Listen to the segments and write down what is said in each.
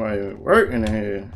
Somebody working in here.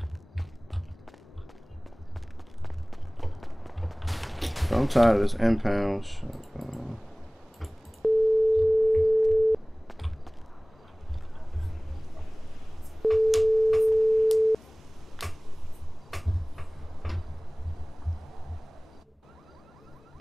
I'm tired of this impound shit. bro.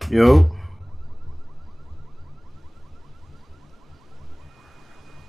Yo.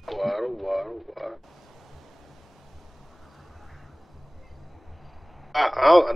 Water, water, water.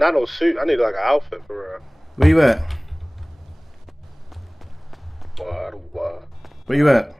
I, I don't, and I. I need like an outfit for real. Where you at? Water, water. Where you at?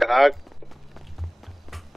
And I.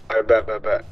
Alright, back, back, back.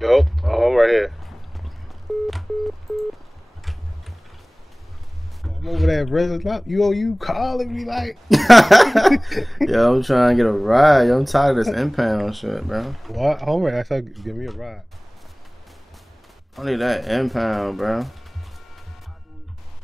Yo, oh, I'm right here. I'm over there, brother. Look, You oh, you calling me like Yo, I'm trying to get a ride. Yo, I'm tired of this impound shit, bro. what? Homer asked her give me a ride. I need that impound, bro.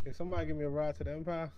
Can somebody give me a ride to the Empire?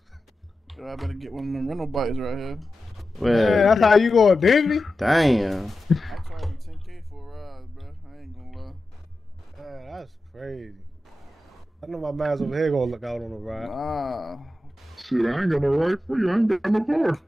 Yo, I better get one of them rental bikes right here. Man, Where? that's how you going, Disney? Damn. I charge you 10k for a ride, bro. I ain't gonna lie. Man, that's crazy. I know my man's over here gonna look out on the ride. Nah. Shit, I ain't got no right for you. I ain't got no car.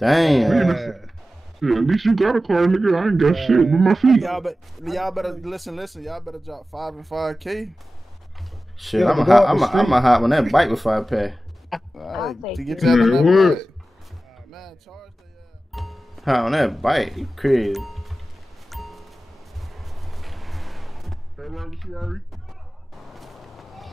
Damn. Yeah. Shit, at least you got a car, nigga. I ain't got shit with my feet. Y'all, bet, y'all better listen, listen. Y'all better drop five and five k. Shit, Yeah, I'm a but go hot, I'm a, I'm a hot on that bike before five pay. Alright, take to get it. you out of Man, that what? bike. Man, charge the. Uh, Hot on that bike. You crazy. Hey, Robert Ferrari.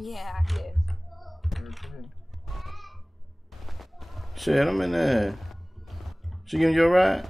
Yeah, I did. Shit, I'm in there. She giving you a ride?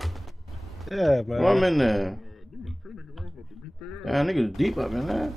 Yeah, man. Well, I'm in there. Them is pretty niggas. I was about to beat their ass. Damn, niggas deep up in there.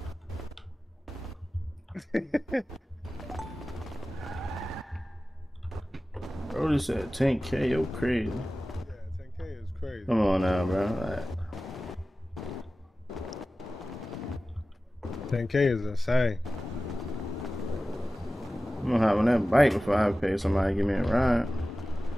Bro, this said 10k. Yo, crazy. Yeah, 10K is crazy. Come on now, bro. Like, 10K is insane. I'm gonna hop on that bike before I pay somebody to give me a ride.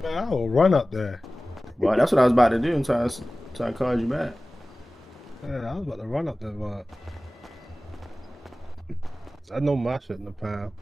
Man, I will run up there. Well, that's what I was about to do until I, until I called you back. Yeah, I was about to run up there, but I know my shit in the pound.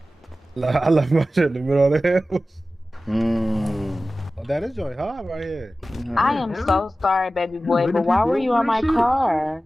Like, I left my shit in the middle of the hills. Mmm. Oh, that is joint hard right here. I am so sorry, baby boy, but why were you on my car?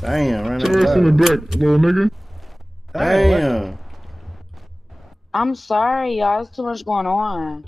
Damn, ran Your ass in the that little nigga. Damn. I'm sorry, y'all. There's too much going on.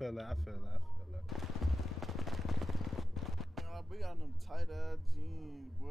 I I feel that. I feel that. I feel that. you we got them tight ass jeans, boy.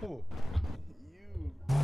Who? You. Hey,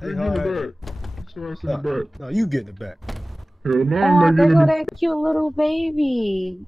Hey, get in hard. the back. Get your ass in the back. No, you get in the back. Hell no, Oh, I'm not getting go in the that cute little baby.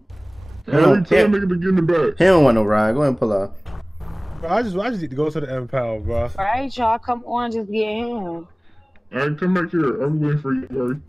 I already tell nigga to get in the back. He don't want no ride. Go ahead and pull up. Bro, I just I just need to go to the impound, bro. All right, y'all, come on, just get him. Alright, come back here. I'm waiting for you, Rory.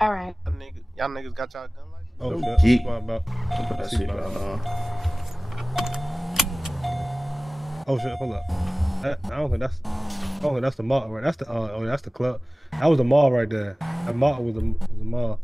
All right. Y'all niggas, niggas got y'all gun license? Oh Yo, shit. geek. What about? Put that seatbelt on. Oh shit. Hold up. That, I don't think that's. I don't think that's the mall. Right? That's the. Uh, oh, that's the club. That was the mall right there. That mall was the, was the mall.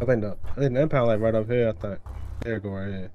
I think the. I think the impound like right up here. I think. There it go right here.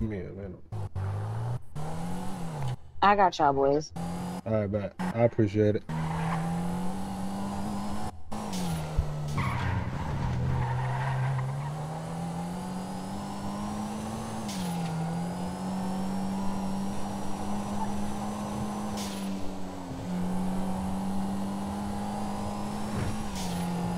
Yeah, man. I got y'all, boys. All right, bet. I appreciate it.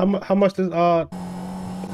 How much? How much does uh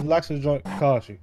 Lexus joint cost you?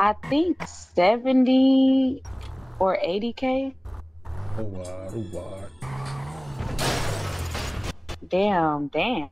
I think 70 or 80K. Oh wow, oh wow. Damn, damn.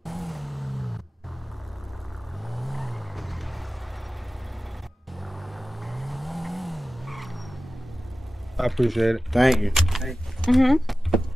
I appreciate it. Thank you. Mm-hmm. Damn, I need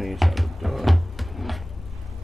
to shut the door.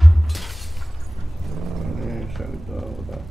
I need to shut the door without.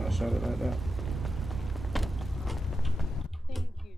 I'll it like that. Thank you.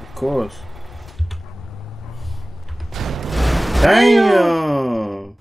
Of course. Damn.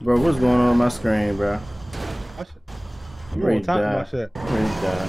Bro, what's going on on my screen, bro? I should, you Ready to die. I'm ready to die.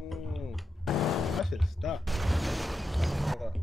Mm. That shit stop. Hold up.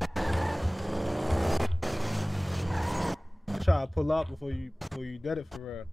I try to pull up before you before you did it for real.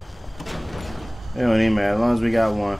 It don't even matter as long as we got one.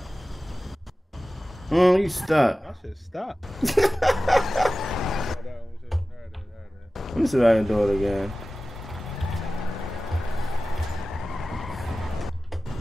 Mm, you stuck. I shit stop. That one shit- there it is, there it is. Let me see if I can do it again.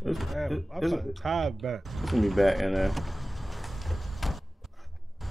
It's, Damn, it's, fucking tired bent. it's gonna be back in there.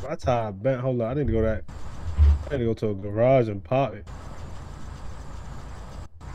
My tired bent. Hold on, I need to go that. I need to go to a garage and pop it.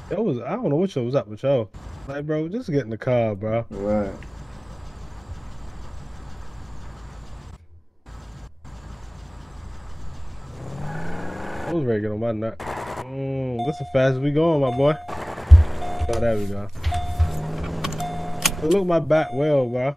It was I don't know what was up with y'all. Like, bro, just get in the car, bro. Right. I was ready to get on my nut. Mm, that's the fastest we going, my boy. Oh, there we go. But look my back well, bro.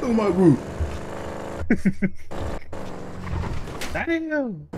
Look at my roof. Damn.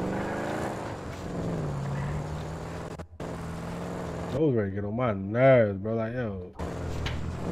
I was ready to get on my nerves, bro. Like, yo,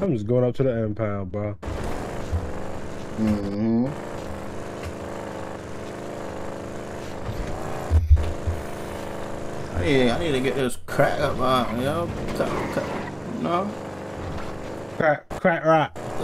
I'm just going up to the impound, bro. Mm-hmm. I need, I need to get this crack up on, yo. Cut- cut- No? Crack, crack rock.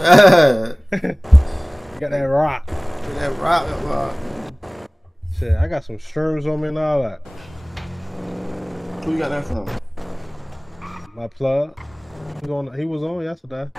Got that rock. Get that rock up on. Shit, I got some shrooms on me and all that. Who you got that from? My plug. He was on, he was on yesterday.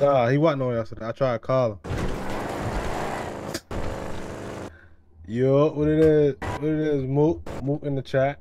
Nah, he wasn't on yesterday. I tried to call him. Yo, what it is? What it is? Moot, Moot in the chat.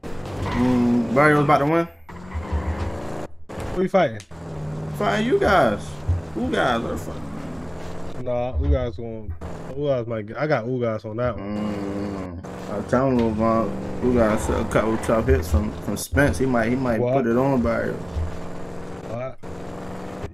Mm, Barry was about to win. Who you fighting? Fine, you guys. Who guys are fun? Nah, Ugas going. Ugas might get. I got Ugas on that one. Mm. I telling him about who guys a couple tough hits from from Spence. He might he might What? put it on Barry. Alright.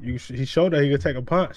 You, sh- he showed that he could take a punch.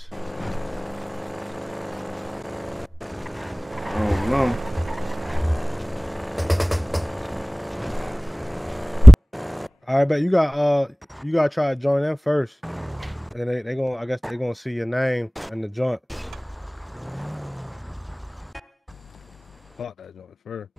Oh no. All right, but you got uh, you gotta try to join them first, and they they gonna I guess they gonna see your name in the joint. Fuck that joint first.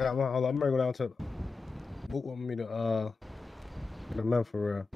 I hold on, I'm gonna go down to. Boot want me to uh, the men for real.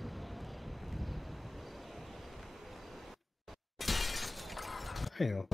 Damn.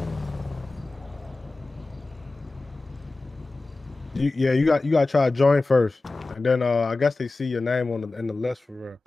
You, yeah, you got you got to try to join first, and then uh, I guess they see your name on the in the list for real.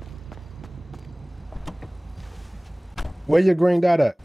Where your green dot at?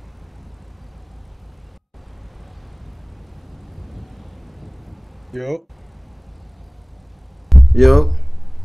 Yo, Yo,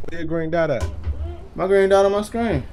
where your green dot at? my green dot on my screen.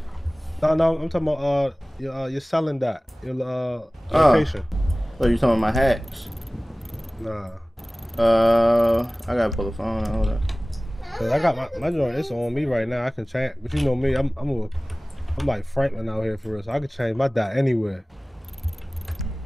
No, no, I'm talking about uh, your uh, your selling dot, your uh, Oh. location. Oh, you talking about my hats? Nah, Uh, I gotta pull the phone. out. Hold up. cause I got my my joint. It's on me right now. I can change, but you know me, I'm I'm a, I'm like Franklin out here for real, so I can change my dot anywhere.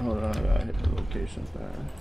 Hold on, I gotta hit the location fast.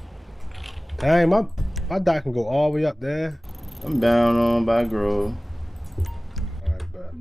Dang, my my dot can go all the way up there. I'm down on by Grove. All right, bet.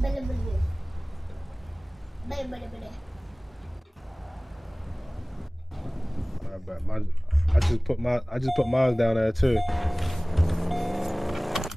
All right, bet. My, I just put my I just put mine down there too.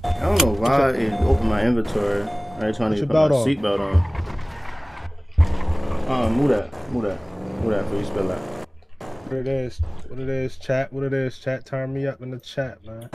I don't know why it opened my inventory. Time Put you your put my seatbelt on. Uh, move that, move that, move that before you spill that. What it is, what it is, chat, what it is, chat. Turn me up in the chat, man.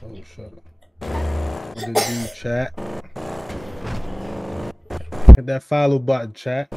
Oh, shit. What it do, chat? Hit that follow button, chat.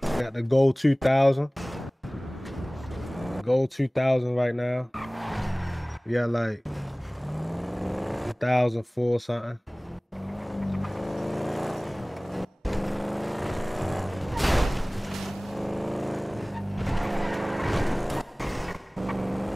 Got the gold 2000. Gold 2000 right now. We got like a thousand four something.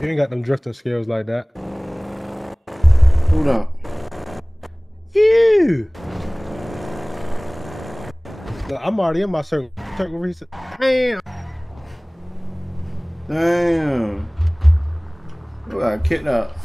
You ain't got them drifting skills like that. Who not? You! Look, I'm already in my circle. Circle reset. Damn! Damn. Ooh, I kidnapped?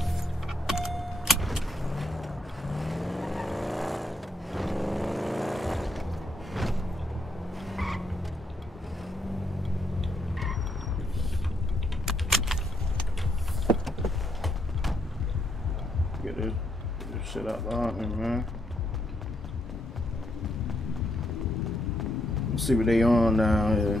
See what they on now. here.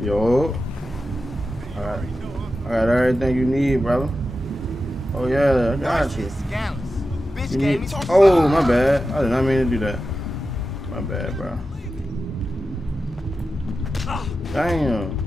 Yo. Alright. Alright, everything you need, brother. Oh yeah, I got you. You need- oh, my bad. I did not mean to do that. My bad, bro. Damn.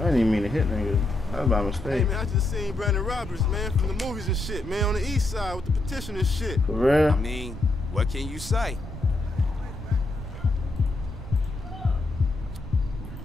I didn't even mean to hit niggas. That was by Hey mistake. man, I just seen Brandon Roberts, man, from the movies and shit, man, on the east side and shit. For real? I mean, what can you say?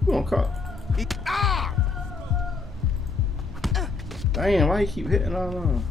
You gonna call? He, ah! Damn, why you keep hitting all on?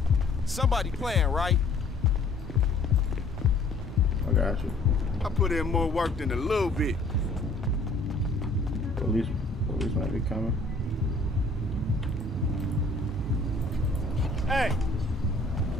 Somebody playing, right? I got you. I put in more work than a little bit. Police, police might be coming. Hey,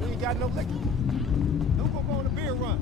we ain't got no liquor. Who gonna go on a beer run?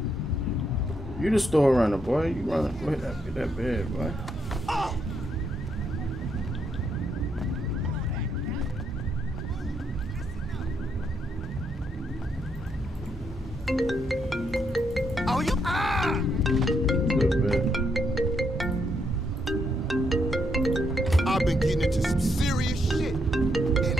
You the store runner, boy. You run, go hit that, get that bed, boy.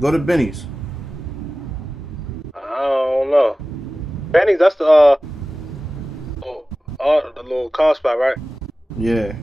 Go to Benny's. I don't know. Benny's, that's the uh, oh, uh, the little car spot, right? Yeah.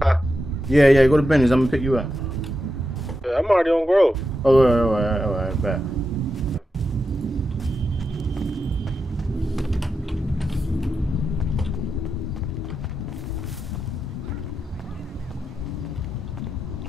Huh? Yeah, yeah. Go to Benny's. I'm gonna pick you up. Yeah, I'm already on Grove. Oh, all right, all right, all right. Back.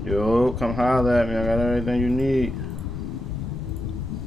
Yo, come holler at me. I got everything you need.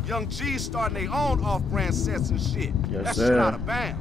Young G's starting their own off-brand sets and shit. Yes, that sir. shit out of bounds.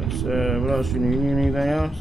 Yes, sir. What else you need? You need anything else?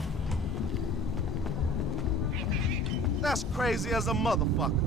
That's crazy as a motherfucker.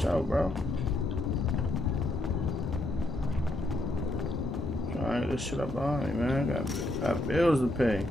Ciao, bro. Alright, this shit up behind me, man. Got, got bills to pay.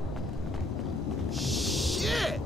Shit!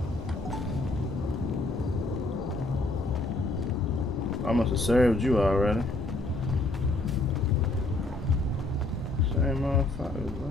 I must have served you already. Same motherfucker, bro.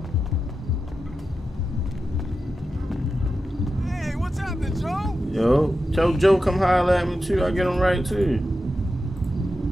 Hey, what's happening, Joe? Yo, tell Joe come holler at me too. I get him right too.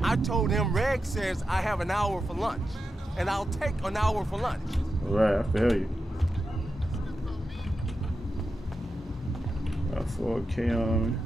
I told him Reg says I have an hour for lunch, and I'll take an hour for lunch. Right, I feel you. Got 4K on me.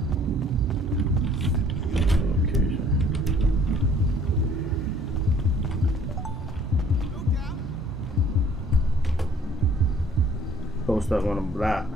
Post up on the block.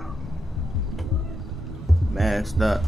Masked up.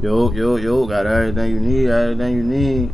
Yo, yo, yo, got everything you need, everything you need.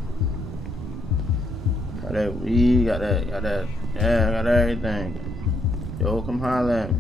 Got that weed, got that, got that, yeah, got everything. Yo, come holler at me.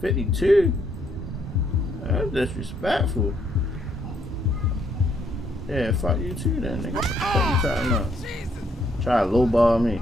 52? That's disrespectful. Yeah, fuck you too then, nigga. What you talking about? Try to lowball me.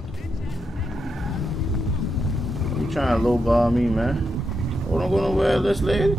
Trying to lowball me, man. Oh, don't go nowhere, this lady.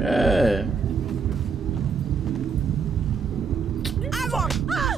Yeah.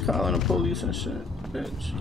Calling the police and shit, bitch.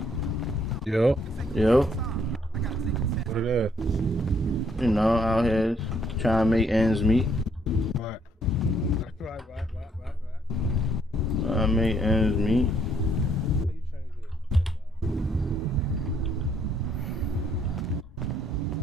Yo, Yo, what it is? you know, out here trying to make ends meet. Right. Right, right, right, right, right. Trying to make ends meet. How you change it?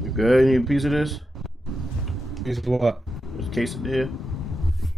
You good? You need a piece of this? Piece of what? This quesadilla?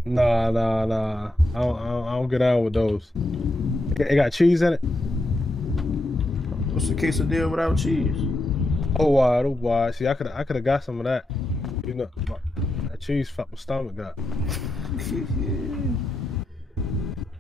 Nah, nah, nah. I don't, I don't, I don't get out with those. It got, cheese in it. What's a quesadilla without cheese? Oh wow, oh wow. See, I could, I could have got some of that. You know, my, that cheese fucked my stomach up.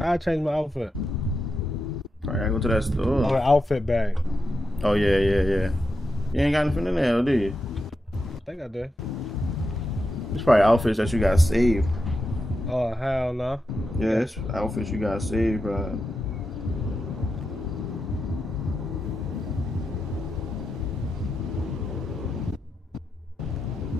I changed my outfit. All right, I go to that Oh, store. an outfit bag. Oh yeah, yeah, yeah. You ain't got nothing in there, do you? I think I did. It's probably outfits that you got saved. Oh hell no. Yeah, it's outfits you got saved, bro.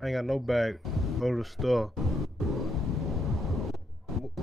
I ain't got no bag. Go to the store.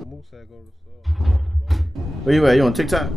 Moose said go to the store. Where you at? You on TikTok?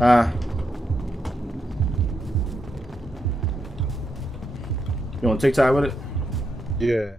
Ah. You on TikTok with it? Yeah.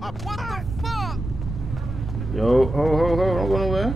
Uh, what the fuck? Yo, ho, ho, ho, don't go nowhere.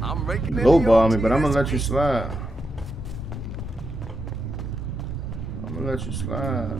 I'm raking in Low the ball me, but I'm gonna let you slide. I'm gonna let you slide.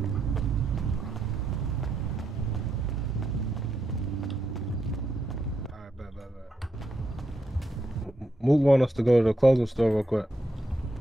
Alright, bet, bet, bet. Mook want us to go to the clothing store real quick.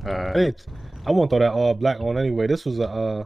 Alright. Hey, I won't throw that all black on anyway. This was a uh,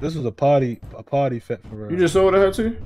this was a party a party fit for real. You just sold to her too?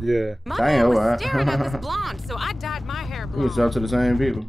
yeah. My Damn, man was alright. staring at this blonde, so I dyed my hair We was out to the same people.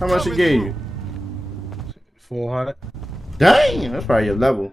How much she gave through. you? Four hundred. Dang, that's probably your level.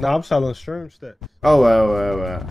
No, I'm selling stream sticks. Oh well, well, well.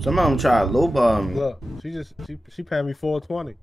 Some of them try to lowball me. Look, she just she she paying me four twenty.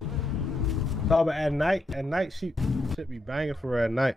Talk about at night. At night she should be banging for her at night.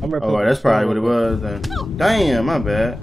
I'm gonna Oh, that's probably what it was then. Damn, my bad.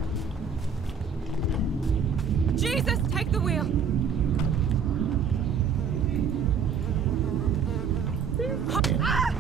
Jesus, take the wheel. Ah!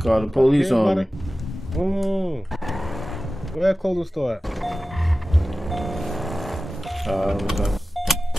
Call the police Yeah, on me. buddy. Mm. Where that clothing store at? Uh, what's up?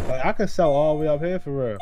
Like I can sell all the way up here for real.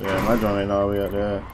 yeah, my joint ain't all the way up there.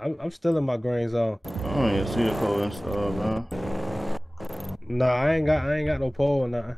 I'm, I'm still in my green zone. I don't even see the clothing store, man. Nah, I ain't got I ain't got no pole or nothing.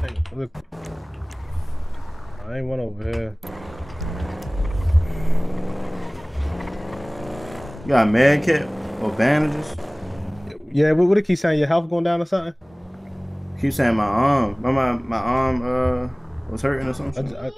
Hey, look. I ain't one over here. You got a med kit or bandages? Yeah, what what it keep saying? Your health going down or something? Keep saying my arm. My my, my arm uh was hurting or I, something. ju- I, I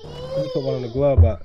just put one in the glove box.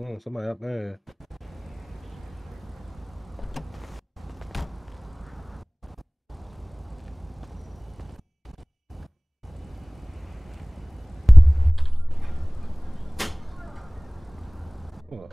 Mm, somebody up there. Hold up.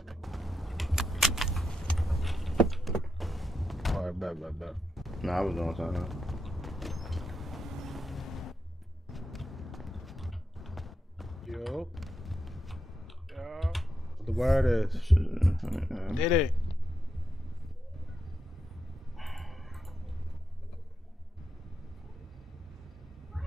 Alright, bet, bet, bet. Nah, I was doing something. Yo, Yeah. what the word is. Shit, uh, Did it.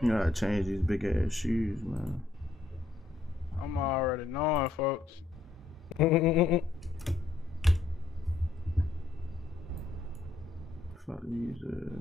You gotta change these big ass shoes, man. I'm already knowing, folks. Fuck these. Uh,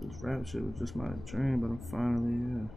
this rap shit was just my dream, but I'm finally here.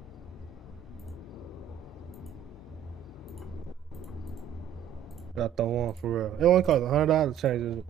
Got throw on for real. It only cost a hundred dollars to change this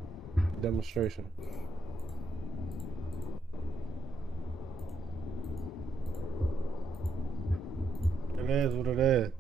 demonstration. is what it is.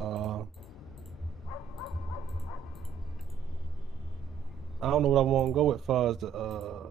Uh, I don't know what I want to go with far as the uh.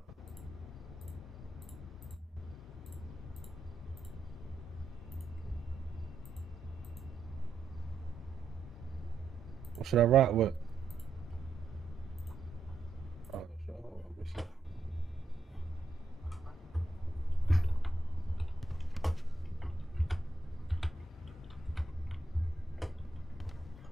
What should I write with?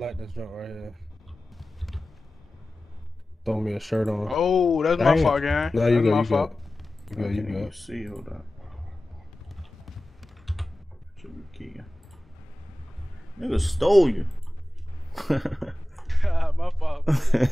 Like this joint right here. Throw me a shirt on. Oh, that's my Dang. fault, gang. No, you that's good. my You fault. good. You good. You can't even good. see. Hold on. Should be key. Nigga stole you. my fault.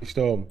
You stole me.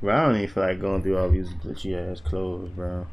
bro, I don't even feel like going through all these glitchy ass clothes, bro.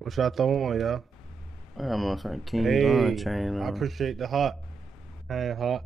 What should I throw on, y'all? I got my fucking King Hey, chain I appreciate the hot. I ain't hot.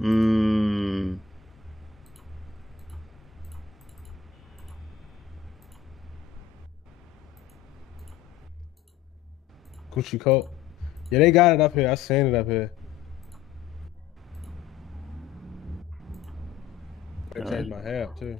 Mmm. Gucci coat. Yeah, they got it up here. I seen it up here. I changed my hair too.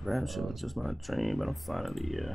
This was just my dream, but I'm finally, uh,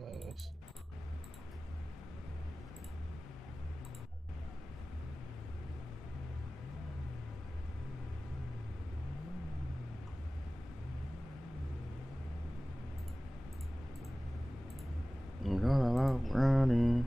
it is. I'm going out running.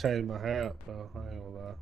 I changed my up though. I ain't gonna lie.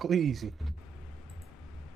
Moncleasy.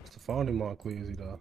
It's the founding Moncleasy though.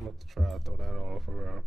I'm about to try to throw that on for.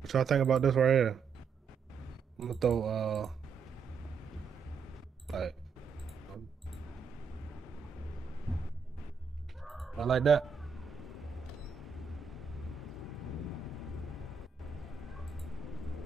What y'all think about this right here? I'm gonna throw uh like I like that.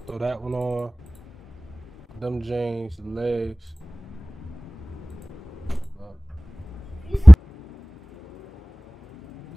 Throw that one on. Them jeans, legs.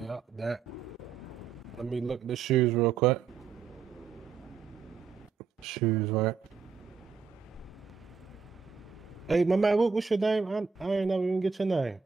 Yeah, that. Let me look at the shoes real quick. Shoes, right? Hey, my man, what, what's your name? I, I ain't never even get your name.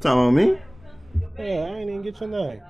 Talking about me? Yeah, I ain't even get your name.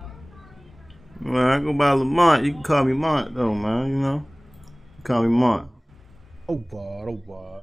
Well, I go by Lamont. You can call me Mont, though, man. You know? You call me Mont. Oh God, oh God.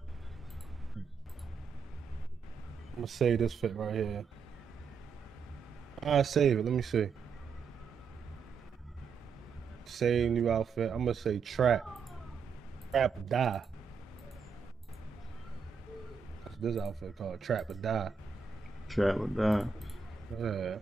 I'm gonna save this fit right here. I save it. Let me see. Save new outfit. I'm gonna say trap. Trap or die. That's this outfit called trap or die. Trap or die. Yeah.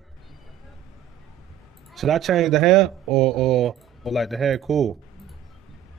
Should I change the hair or or or like the hair cool?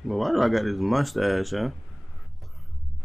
But why do I got this mustache, huh?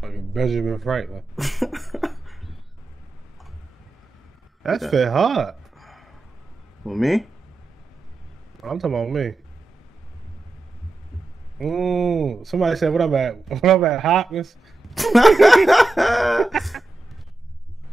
Like Benjamin Franklin. That's fit hard. For me? I'm talking about me. Mm, somebody said what I'm at. What I'm at Hopkins.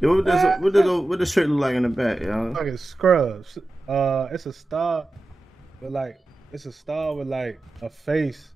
Yo, what does what does what does shirt look like in the back, yo? Fucking scrubs. Uh, it's a star, but like it's a star with like a face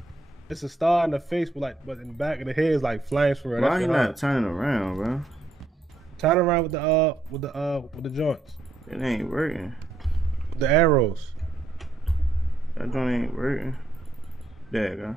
It's a star in the face, but like, but in the back of the head is like flames for real. Why That's you not turning around, bro? Turn around with the uh, with the uh, with the joints, It ain't working. the arrows. That joint ain't working. There you go.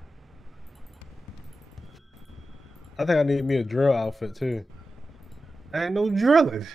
I think I need me a drill outfit too. Ain't no drilling.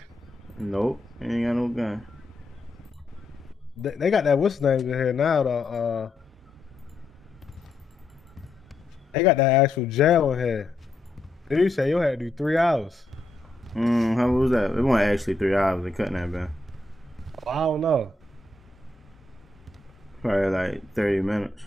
Nope. Ain't got no gun. They, they got that what's name in here now though. Uh, they got that actual jail in here. Did you say you had to do three hours? Mm, how was that? It wasn't actually three hours of cutting that, man. I don't know. Probably like 30 minutes.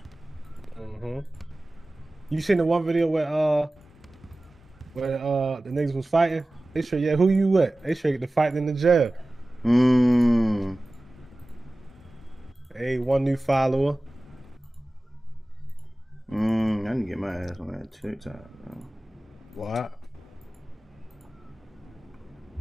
hmm You seen the one video where uh where uh the niggas was fighting? They sure, yeah, who you with? They sure get the fighting in the jail. Mmm. Hey, one new follower. Mmm. I need to get my ass on that TikTok, bro. What?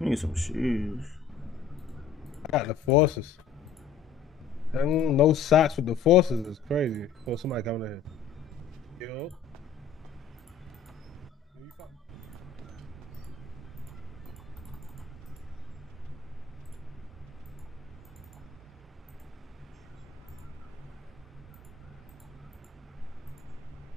I need some shoes. I got the forces. No socks with the forces is crazy. Oh, somebody coming in here. Yo.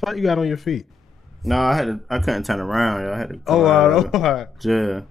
What you got on your feet? No, I had to. I couldn't turn around. I had to. Oh, uh, oh, alright. the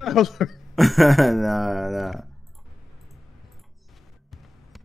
I was- jail. nah, nah.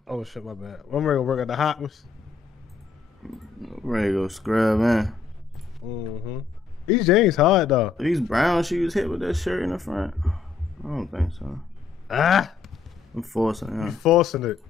oh shit, my bad. I'm ready to work at the hot ones. Ready to go scrub, man. Mm-hmm. These jeans hard though. These brown shoes hit with that shirt in the front. I don't think so. Ah, I'm forcing it. you him. forcing it.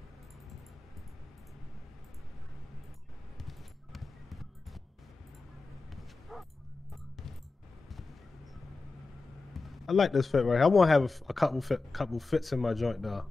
I like this fit right. here. I want to have a couple fit, couple fits in my joint though,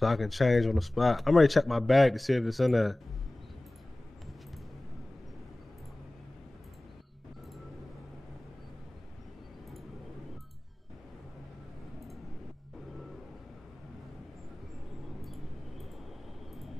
so I can change on the spot. I'm ready to check my bag to see if it's in there.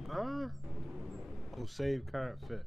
Huh? Oh, save current fit.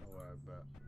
Don't worry about it.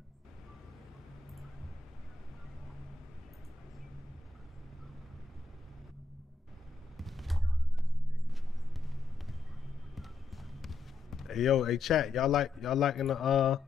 Hey yo, hey chat, y'all like y'all liking the uh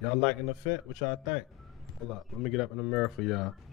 y'all liking the fit? What y'all think? Hold up, let me get up in the mirror for y'all.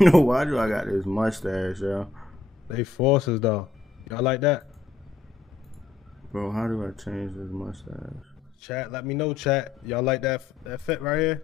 No, why do I got this mustache, yo? They forces though. Y'all like that? Bro, how do I change this mustache? Chat, let me know, chat. Y'all like that that fit right here?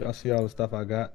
Y'all see all the stuff I got?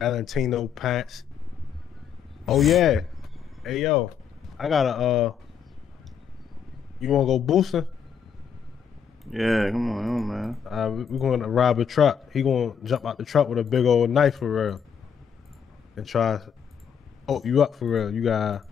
Valentino pants. Oh yeah. Hey yo, I got a uh you wanna go boosting? Yeah, come on, man. Uh we're gonna rob a truck. He gonna jump out the truck with a big old knife for real. And try oh you up for real. You gotta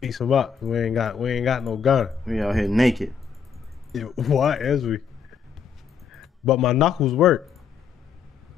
piece him up. We ain't got we ain't got no gun. We out here naked. Yeah, Why is we? But my knuckles work.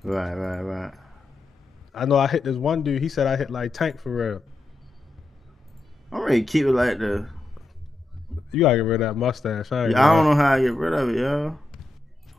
Right, right, right. I know I hit this one dude. He said I hit like tank for real. I'm ready to keep it like the. You gotta get rid of that mustache. I, Yeah, I don't know how I get rid of it, yo.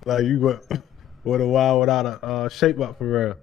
Like you went with a while without a uh, shape up for real.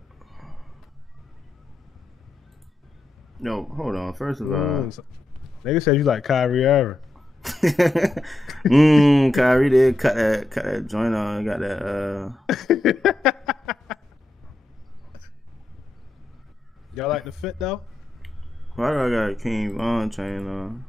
No, hold on. First of all, Mm, Nigga said you like Kyrie Irving. mmm, Kyrie did cut that cut that joint on. Got that. uh Y'all like the fit though? Why do I got a King Von chain on?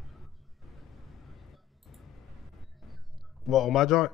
What on my joint?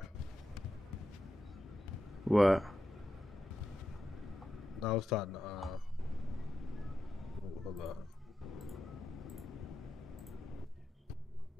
What? I was talking to uh hold up.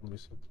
Let me see.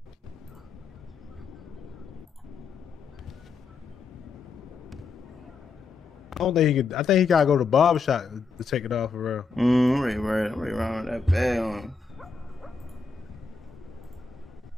I don't think he could. I think he gotta go to barber shop to take it off for real. Mm, I'm ready, right, I'm ready around with that bag on.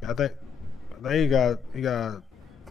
I think. I think he got. He got.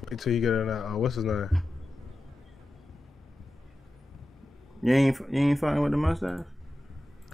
Wait till he get in that. Uh, what's his name? You ain't you ain't fighting with the mustache?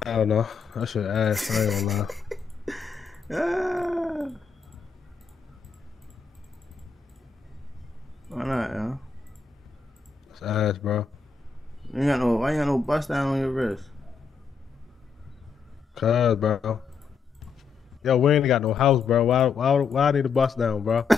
I don't know. I should ask. I ain't gonna lie. Ah. Why not, yo? Let's ask, bro. You ain't got no why you got no bust down on your wrist? Cause, bro. Yo, we ain't got no house, bro. Why? Why? Why I need a bust down, bro? oh,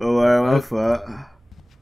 alright, my fault.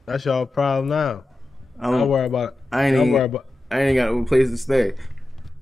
That's y'all problem now. I'm, Don't worry about it. I ain't Don't worry about. I ain't got no place to stay.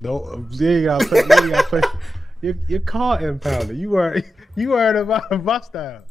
Don't. You ain't gotta play. You ain't gotta play. Your, your car impounded. You worry. You worried about a bust down.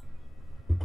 You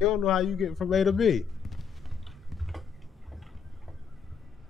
don't know how you get from A to B.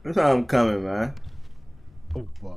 That's how I'm coming, man. Oh boy.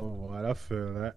Oh boy, I feel that.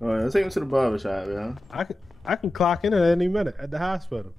Alright, let's take me to the barber shop, yo. I can I can clock in at any minute at the hospital.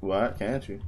Why can't you?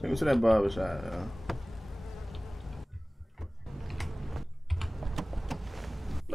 Take me to that barber shop, yo.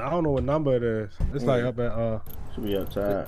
I don't know what number it is. It's like Mm. up at uh Should be outside.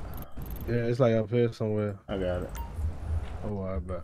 yeah, it's like up here somewhere. I got it. Oh, I bet.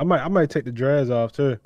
I might I might take the dreads off too.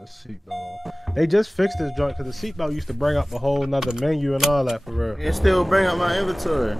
The seatbelt. They just fixed this joint because the seatbelt used to bring up a whole nother menu and all that for real. It still bring up my inventory.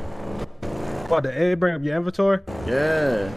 What the A bring up your inventory? Yeah.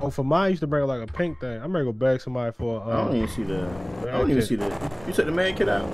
Oh, for mine, it used to bring up like a pink thing. I'm ready to go beg somebody for. I don't Uh, even see the. I don't even see the. You took the med kit out.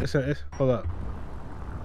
it's, a, it's hold up.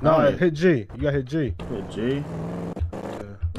No, hit G. You got hit G. Hit G.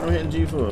What I'm hitting G for?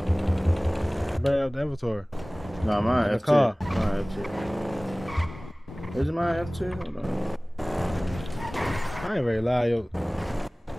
Bring up the inventory. No, mine In the F2. car. Mine F2. Is it mine F2? Hold on. I ain't to lie, yo.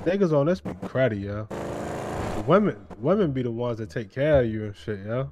Niggas on this be cruddy, yo. The women, women be the ones that take care of you and shit, yo.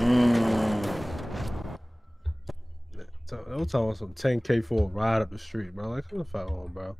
Mm. So, I'm talking about some 10k for a ride up the street, bro. Like, come the fuck on, bro.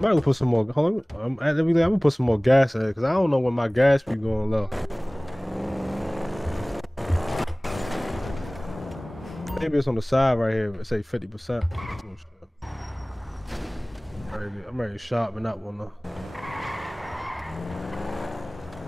Might gonna put some more. Hold on, I'm, I'm gonna put some more gas in it because I don't know when my gas be going low. Maybe it's on the side right here. Say 50 percent. I'm ready to sharpen that one though.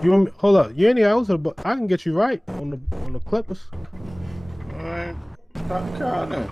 You want me, hold up? You any else? But I can get you right on the on the Clippers. Alright. Stop then.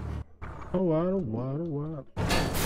Oh wow, oh wow, oh wow.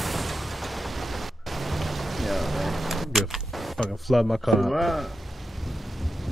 Yeah, man. I'm just fucking flood my So car.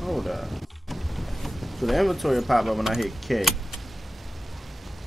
Hold up. So the inventory pop up when I hit K.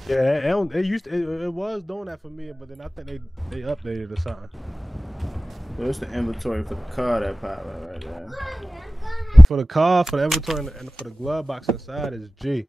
Yeah, it, it, used to, it, it was doing that for me, but then I think they they updated or something. So it's the inventory for the car that pop up right there. For the car, for the inventory, and, and for the glove box inside is G.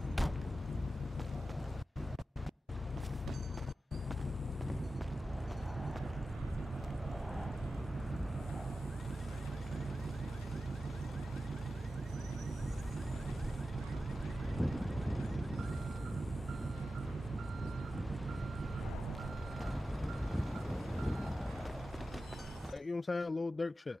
I'm saying? A little Dirk shit.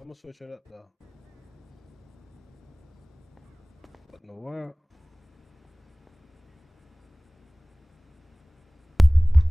I'm gonna switch it up though. What in the world?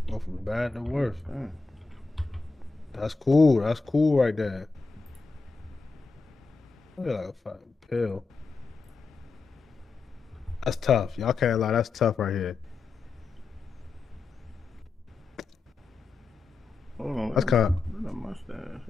Go from bad to worse. That's cool. That's cool right there. Look like a fucking pill. That's tough. Y'all can't lie. That's tough right here. Hold on. That's kind of mustache?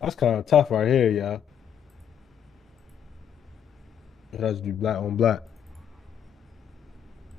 that's kind of tough right here, y'all. It has to be black on black.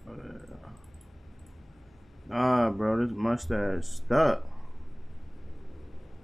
Oh, yeah. Nah, bro, this mustache stuck.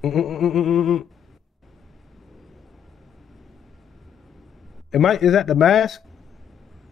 Mm-mm-mm-mm-mm. It might is that the mask?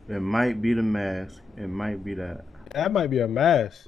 It might be the mask. It might be that. That might be a mask.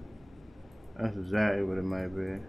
That's exactly what it might be.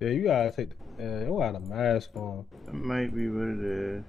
Yeah, you gotta take. The, yeah, you got a mask on. It might be what it is.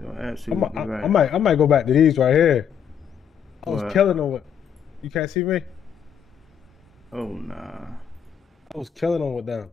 You're I, I, right. I might, I might go back to these right here. I was What? killing him with. You can't see me. Oh nah. I was killing him with them.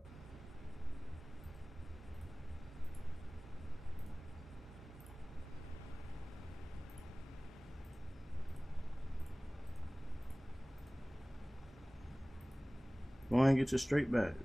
Go ahead and get your straight bags.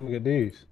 Look at these.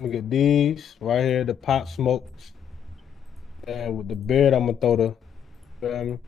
Look at these right here, the pop smokes. And with the beard, I'm gonna throw the. feel me?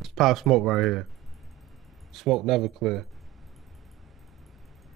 It's pop smoke right here. Smoke never clear.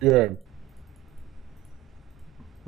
You heard me.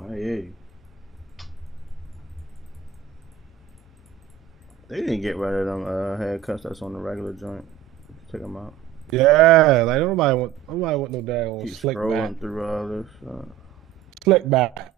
I hear you. They didn't get rid of them uh, haircuts that's on the regular joint. Take them out. Yeah, like nobody want nobody want no daggone Keep slick scrolling back. through all this. Uh, Slick back.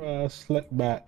Uh, slick back.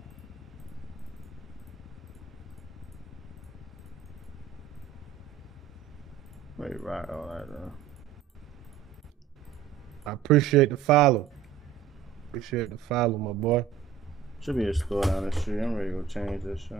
wait, right, all that. Uh, I appreciate the follow. Appreciate the follow, my boy. should be a score down the street. I'm ready to go change this shit.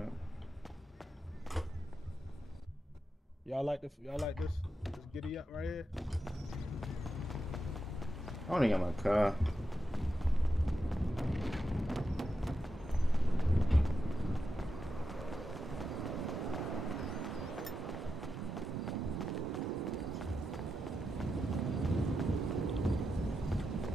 Y'all like this? Y'all like this? This giddy up right here. I don't even got my car.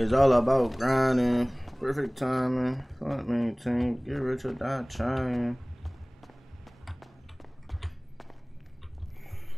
It's all about grinding, perfect timing, fuck maintain, get rich or die trying.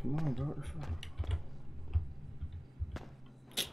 Come on, dog.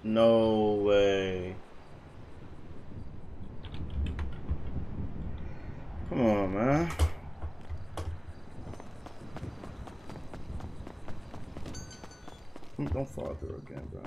No way. Come on, man. Don't fall through again, bro.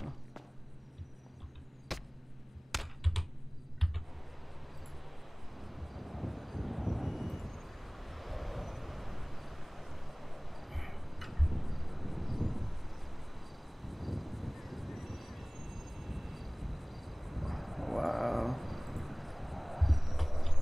Wow.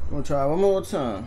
I'm gonna try one more time.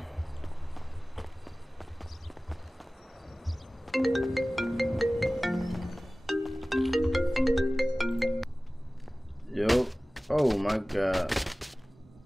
Yo. Oh my god.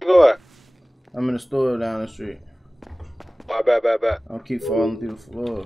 Go ahead. I'm in the store down the street. My bad, bad, bad. I'll keep falling through the floor.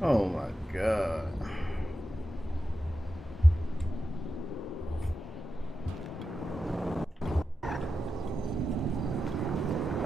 Oh my god.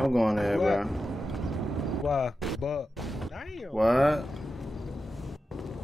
I'm going there, bro. Why? But damn. What?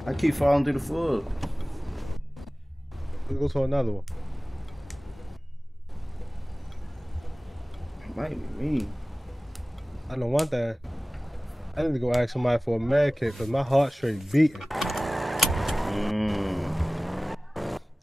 I keep falling through the floor. Let's go to another one. Might be me. I know one thing. I need to go ask somebody for a med kit because my heart straight beating. Mm.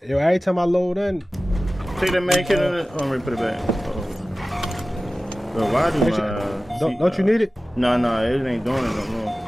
Yo, every time I load in, Take that med kit in it. Oh, to put it back. Uh-oh. Bro, why do Don't you- my don't, don't you need it? No, no, it ain't doing it no more.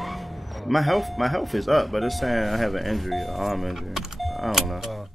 My health, my health is up, but it's saying I have an injury, an arm injury. I don't know. Uh,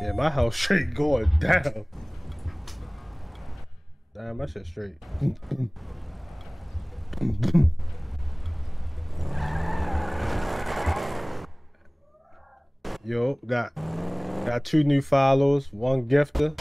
yeah, my health straight going down. Damn, my shit straight. Yo, got got two new followers, one gifter.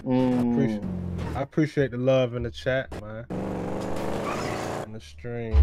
Appreciate, Mm. I appreciate the love in the chat, man. The stream.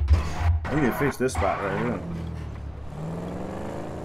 I need to fix this spot right here.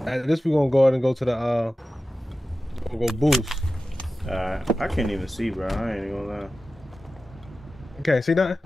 At this, we're gonna go ahead and go to the uh, we'll go boost. Alright, I can't even see, bro. I ain't even gonna lie. Okay, see nothing?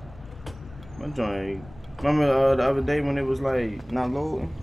My joint. Remember uh, the other day when it was like not loading?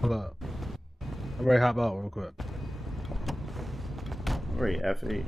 Hold up. I'm ready to hop out real quick. Wait, F8.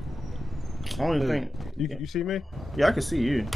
I don't even think. You, you see me? Yeah, I can see you.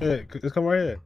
Yeah, just come right here.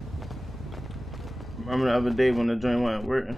Remember the other day when the joint wasn't working?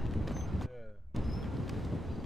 Yeah.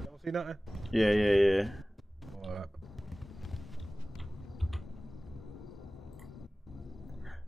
Don't see nothing? Yeah, yeah, yeah. Alright.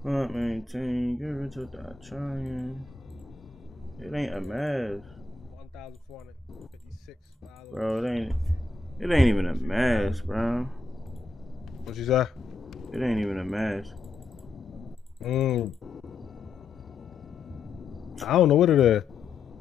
Not maintain, give it to that trying. It ain't a mess, 1,456 followers. bro. It ain't. It ain't even a mess, bro. What you say? It ain't even a mess. Mm. I don't know what it is.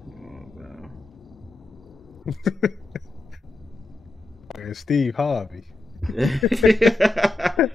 Oh, bro. It's Steve Harvey. That's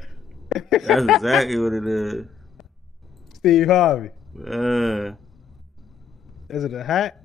exactly what it is. Steve Harvey. Uh, Is it a hat?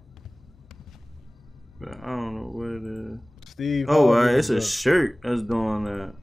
I don't know what it is. Steve Oh, Harvey. alright, it's a is shirt that's doing that.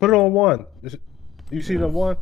Put it on one. You see the one?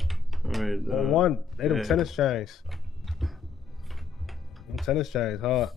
Right On one. They them Yeah. tennis chains. Them tennis chains, hard.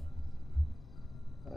Uh,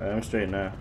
I'm straight now.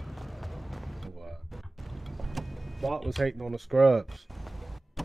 Mark was hating on the scrubs.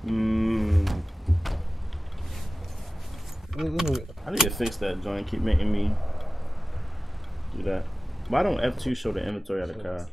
Mm, Mm-mm. I need to fix that joint. Keep making me do that. Why don't F2 show the inventory of the car?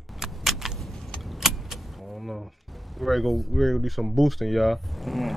Know. We're ready to go. We're ready to do some boosting, y'all. Mm.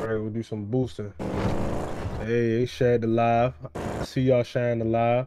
We're ready to do some boosting. Hey, they shared the live. I see y'all sharing the live.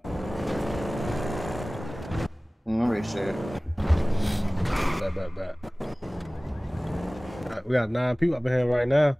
I'm already sure. Back, back, back. Alright, We got nine people up in here right now.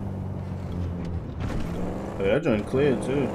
Oh, that joint clear too.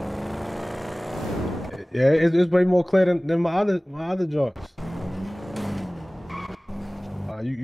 Yeah, it's, it's way more clear than, than my other my other joints.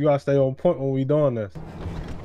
You, gotta stay on point when we doing this.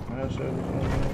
I sure this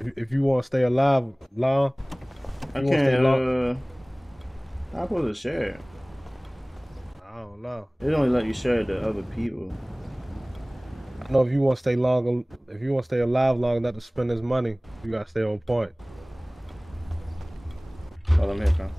If, if you want to stay alive long, I You wanna stay can't. long? Uh, I'm supposed to share it. I don't know. It only let you share it to other people. I know if you want to stay long, if you want to stay alive long enough to spend this money, you gotta stay on point. Let me here, fam.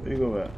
Where you go back?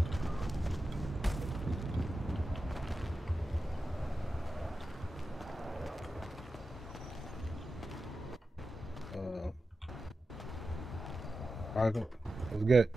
Uh, all right, go- let's get. it.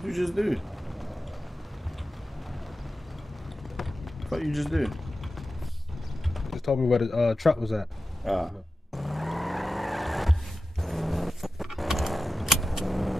What you just do? What you just did? Just told me where the uh, truck was at. Ah,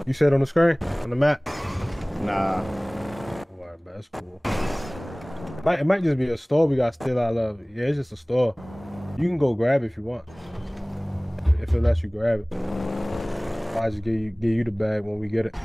You said on the screen, on the map. nah. All right, man, that's cool. Might, it might just be a store we got still out of. Yeah, it's just a store. You can go grab it if you want. If it lets you grab it. I'll just give you give you the bag when we get it.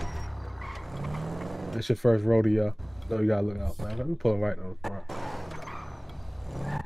It's your first rodeo. So you gotta look out, man. Let me pull it right on the front.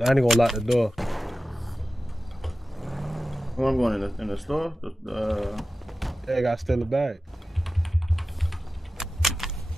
I ain't gonna lock the door. Well, I'm going in the in the store. Uh, Yeah, I gotta steal the bag.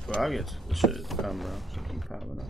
well, I get the shit coming bro. Shit keep popping up.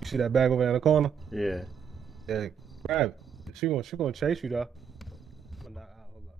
You see that bag over there in the corner? Yeah. Yeah, grab it. She gonna she gonna chase you though. But not out, hold up.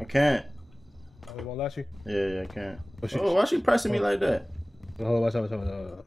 I can't. I won't let you. Yeah, yeah, I can't. But she- Oh, why she pressing me like that? Hold on, watch out, watch out, watch out.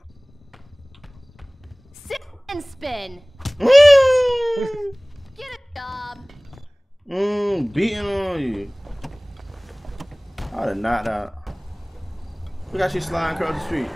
Sit and spin. Mm, Get a job. mm, beating on you. I'd have knocked out. Look how she sliding across the street.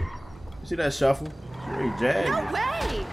You see that shuffle? She really jagged. No way.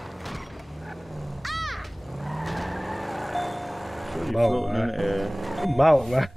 She really Wow, floating in the air. I'm out, man.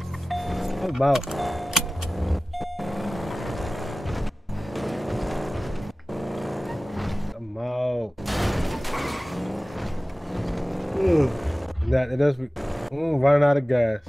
I'm out. I'm out. Ugh. That it does. be- Mm, running out of gas.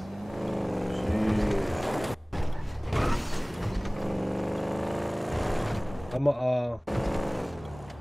I'm a, uh,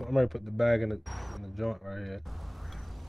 I'm to put the bag in the in the joint right here.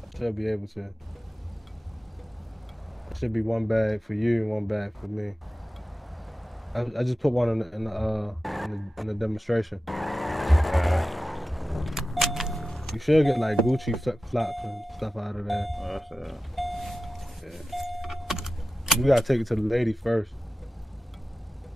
I should be able to. Should be one bag for you and one bag for me. I, I just put one in the in the, uh, in the in the demonstration. You should get like Gucci flops and stuff out of there. Oh, uh, Yeah. We gotta take it to the lady first.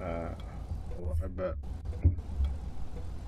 Uh, I bet.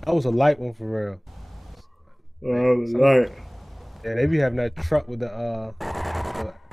That was a light one for real. oh, right. Yeah, they be having that truck with the uh the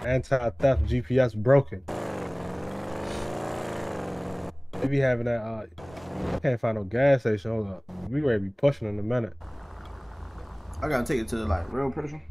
anti-theft GPS broken. They be having that uh I can't find no gas station. Hold up. We ready to be pushing in a minute. I gotta take it to the like real person.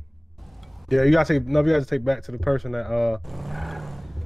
Yeah, you gotta take no you gotta take back to the person that uh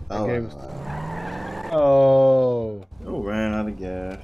that Oh, gave us Oh oh, ran out of gas.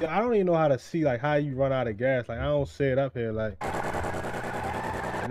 Yeah, I don't even know how to see like how you run out of gas. Like I don't see it up here. Like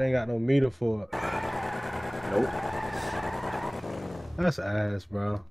it ain't got no meter for it. Nope. That's ass, bro.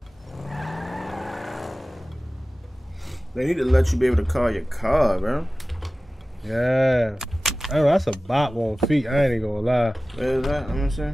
They need to let you be able to call your car, bro. Yeah. I know that's a bot on feet. I ain't even gonna lie. Where is that? Let me see.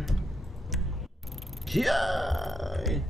Yeah.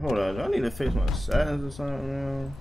Hold on, do I need to fix my settings or something, man?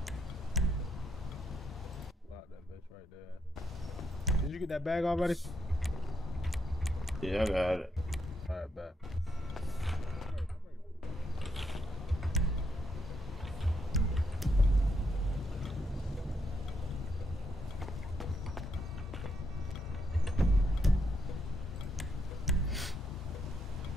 Lock that bitch right there. Did you get that bag already? Yeah, I got it. Alright, bet.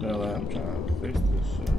No, I'm trying to fix this shit.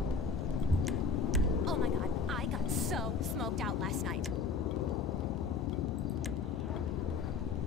Oh my god, I got so smoked out last night.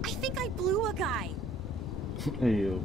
I think I blew a guy. Hey.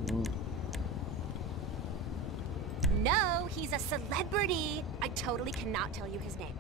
No, he's a celebrity. I totally cannot tell you his name.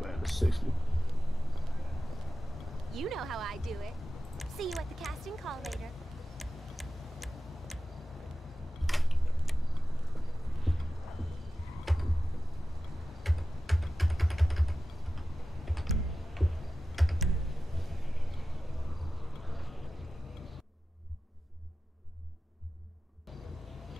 Man, 60. You know how I do it. See you at the casting call later.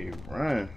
Wait, run.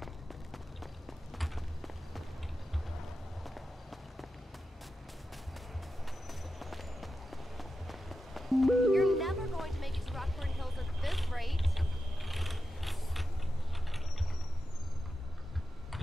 You're never going to make it to Rockford Hills at this rate.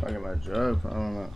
I get my drugs. I don't know.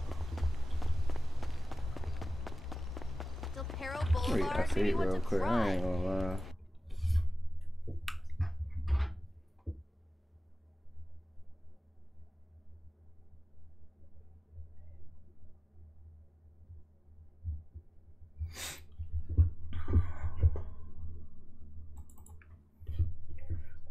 Del Perro Wait, I see it real quick. I ain't gonna lie.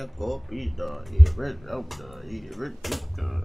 That copy, dog. Yeah, red dog. Yeah, red out,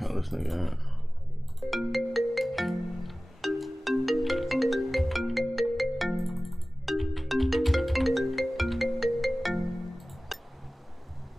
How this nigga at?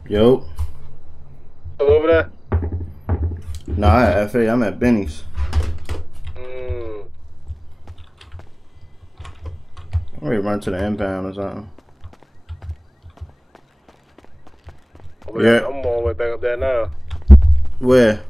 Yo. Still over there? Nah, I at FA. I'm at Benny's. Mm. I'm ready to run to the impound or something. Yeah. I'm on my way back up there now. Where?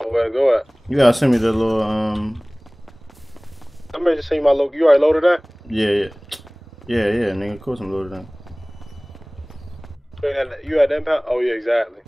Oh, where to go at? You gotta send me the little um. I'm ready to see my local. You already loaded that? Yeah, yeah, yeah, yeah. Nigga, of course I'm loaded in. You at, you impound? Oh yeah, exactly.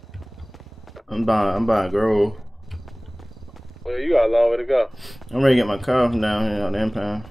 I'm buying. I'm buying Grove. Well, you got a long way to go. I'm ready to get my car from down here on the impound.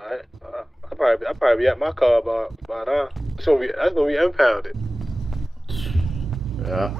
Alright. Uh, I probably I probably be at my car by by now. It's gonna be that's gonna be impounded. Yeah.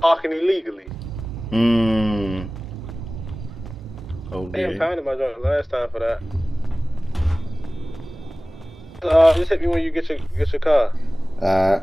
Parking illegally. Mmm. Oh, They yeah. impounded my joint last time for that. Uh, just hit me when you get your get your car. Alright.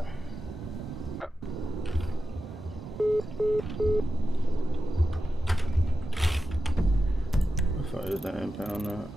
What the fuck is that impound now?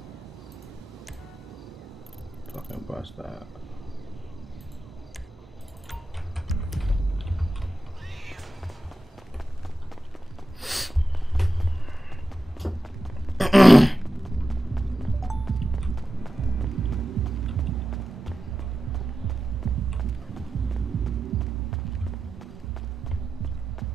Fucking bust that.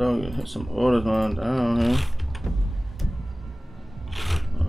Well hit some orders on down here.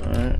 Alright.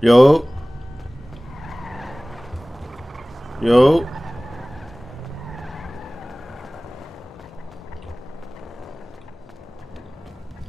Yo.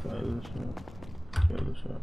Fire this up. Kill this up.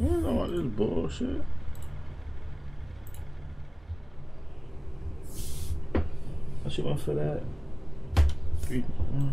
I don't want this bullshit. What you want for that? Three. mm.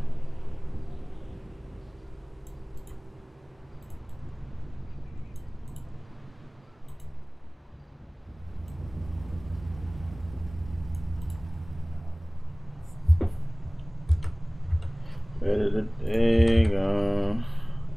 Where did the day go?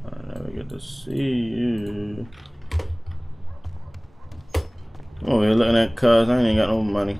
I never get to see you. Oh, you're looking at cars. I ain't got no money.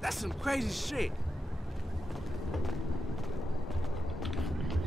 That's some crazy shit.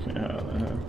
Yeah, the hell.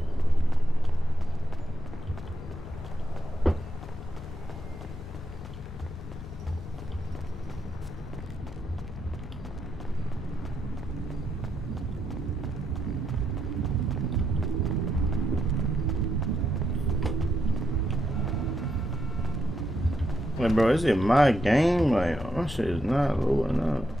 Like, bro, is it my game? Like, my shit is not loading up.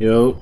Yo,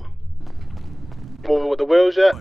Moving with the wheels yet?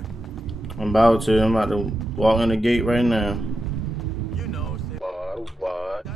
I'm about to. I'm about to walk in the gate right now. You know, What? What?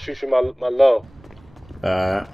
Shoot you my my low. Alright.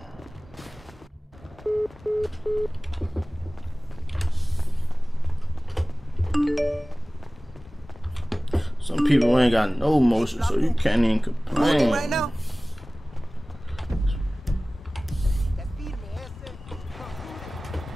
Some people ain't got no motion, so you can't even complain. Right now?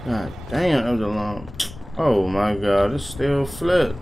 God damn, that was a long. Oh my god, it's still flip.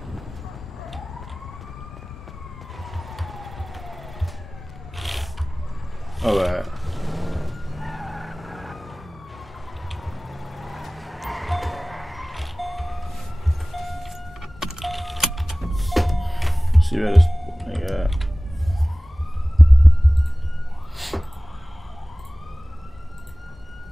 Alright.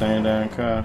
Same damn car.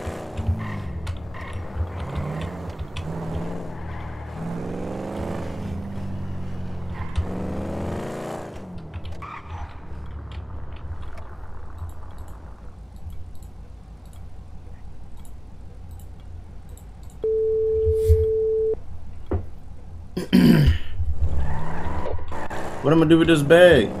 What am I'm gonna do with this bag?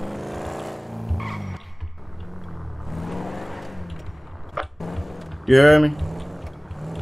You hear me?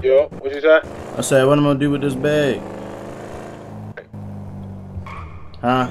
Yo, what you say? I said, what am I gonna do with this bag? Huh?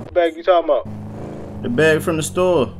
What bag you talking about? The bag from the store.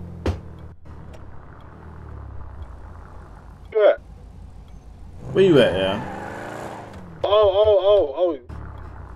You at? Where you at, yeah? Oh, oh, oh,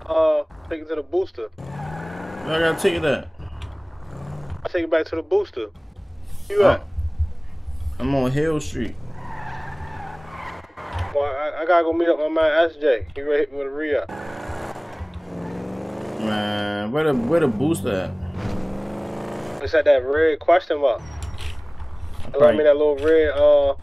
oh. Uh, take it to the booster. Where I gotta take it at? I take it back to the booster. You at? I'm on Hill Street. Well, I, I gotta go meet up on my man SJ. He ready to hit me with a re-up. Man, where the where the booster at? It's at that red question mark. Right. me that little red, uh,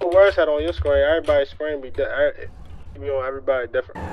what words had on your screen? Everybody's screen be different. You be on everybody different.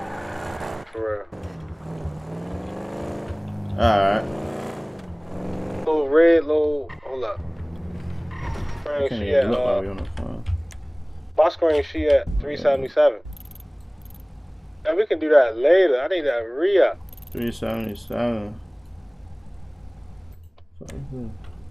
For real. Alright. Little red, little, hold up. Screen, she at, look while we uh, the phone. my screen, she at 377. And we can do that later. I need that re-up. 377.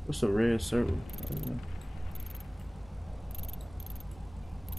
What's a red circle?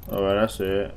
Alright, that's it.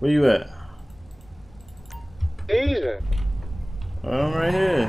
Where you at? Easy. I'm right here.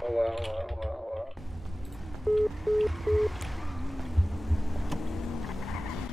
Hold on, hold on, hold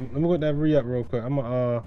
on, hold on. Let me get that re up real quick. I'm gonna uh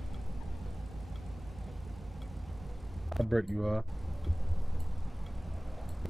I'll break you off.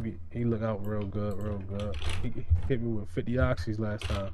He, he look out real good, real good. He hit me with 50 oxys last time.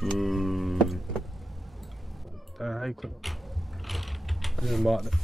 Mm, Damn, how you click? I just marked it.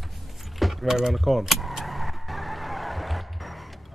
Right around the corner.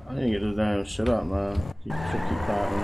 I didn't get this damn shit up, man. Keep popping.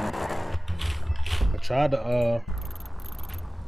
I tried to uh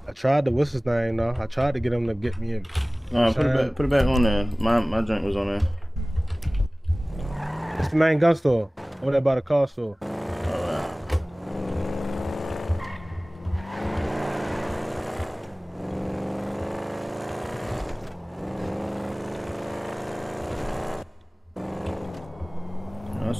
I tried to what's his name though? I tried to get him to get me in. Uh, put it back. Put it back on there. My my drink was on there. It's the main gun store. Over there by the car store. Alright.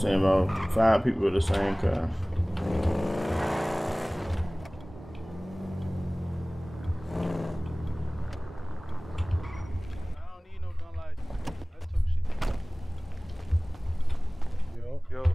I'm about five people with the same car. I don't need no gun license. I took shit. Yo, Yo,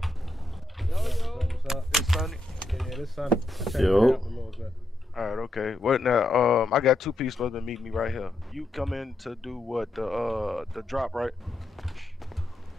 Yo, yo. what's up? it's Sonny. Yeah, yeah, this Sunday. Yo. it up a little bit. All right, okay. What now? Um, I got two people supposed to meet me right here. You come in to do what? The uh, the drop, right?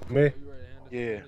Me? You ready to handle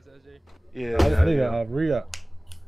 Yeah. Yeah. I, I yeah, need a uh, re-up.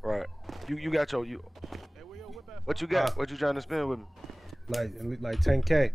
Right. You you got your you. Hey, where your whip at? What you got? Uh, what you trying to spend with me? Like like 10k.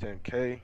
10k.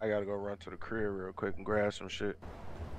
I gotta go run to the crib real quick and grab some shit.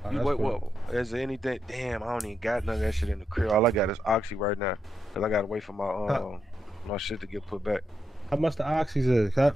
Oh, You, what, cool. what, is there anything? Damn, I don't even got none of that shit in the crib. All I got is oxy right now, cause I gotta wait for my um my shit to get put back. How much the oxys is? Huh?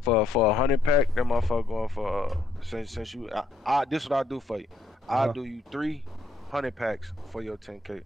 For for a hundred pack, that motherfucker going for uh, since since you I, I this what I do for you. I'll Uh-huh. do you three hundred packs for your 10k.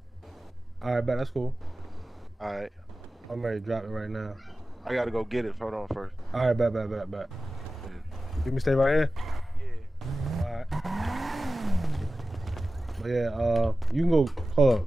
All right, bet that's cool. All right, I'm ready to drop it right now. I gotta go get it. Hold on first. All right, bet, bet, bet, bet. You me stay right here. Yeah. All right. But yeah, uh, you can go. Hold up.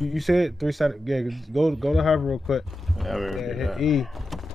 You, you said three sided, Yeah, go go to her real quick. Yeah, And hit that. E,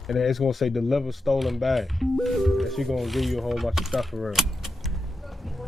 and then it's gonna say deliver stolen bag. And she gonna give you a whole bunch of stuff for real.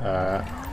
Alright.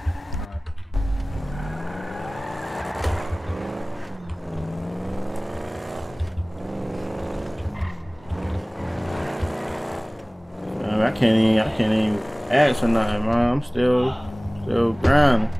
I can't even I can't even ask for nothing, man. I'm still still grinding.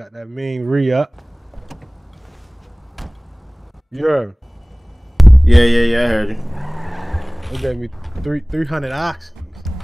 Got that mean re up. You heard? Yeah, yeah, yeah, I heard you. They gave me three three hundred oxy.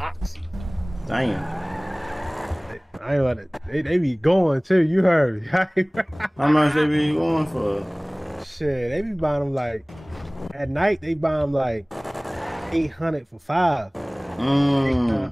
Oxy. Damn. I ain't let it. They, they be going too. You heard? me. How much they be going for? Shit, they be buying them like at night. They buy them like eight hundred for five. Mm.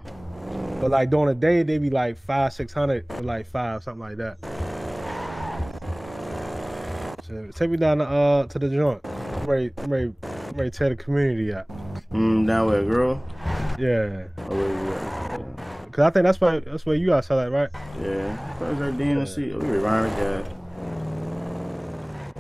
But like during the day, they be like five, six hundred for like five, something like that. So take me down to, uh to the joint. I'm ready, I'm ready, I'm ready to tear the community out. Mm, down with a girl? Yeah. Oh, where you at? Cause I think that's why that's where you guys sell that, right? Yeah. Where's that DNC? Oh, we around the.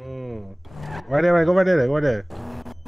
Mm. Right there, right. Go right there. Go right there.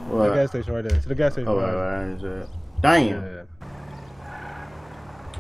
What? The gas station right there. To the gas station. Oh, right right, right, right, right. Damn. Yeah.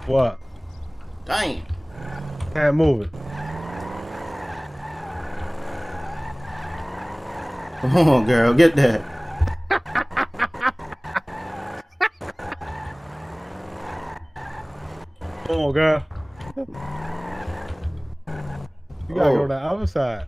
What? Damn. Can't move it. Come on, girl, get that. Come on, girl. You gotta Oh. go to the other side.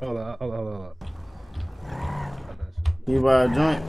Hold on, hold on, hold on. You buy a joint?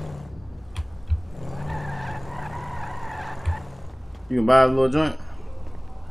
You can buy a little joint?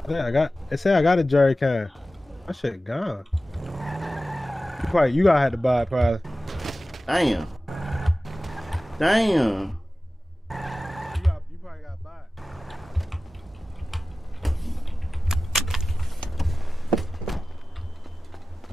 Yeah, I got. It said I got a jerry can. That shit gone. You probably you gotta have to buy it probably. Damn. Damn. You got, you probably gotta buy it.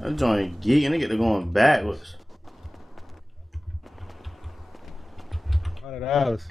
That joint geeking. They get to going backwards. Hundred dollars.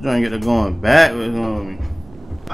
That to get to going backwards on me.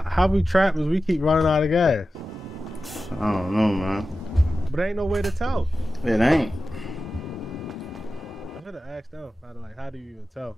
How we trap is we keep running out of gas. I don't know, man. But ain't no way to tell. It ain't. I should have asked them. How to, like, how do you even tell?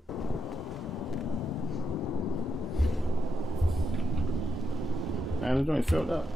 Man, the joint filled up.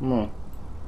Come on.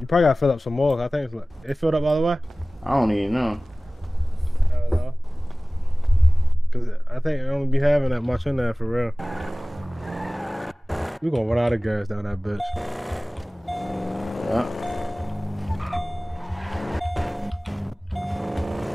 You probably gotta fill up some more. I think it's like it filled up all the way. I don't even know. I don't know. Cause I think it only be having that much in there for real. We gonna run out of gas down that bitch. Yeah.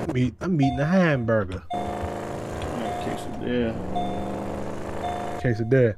I'm, eat, I'm eating a hamburger. Yeah, quesadilla. Quesadilla.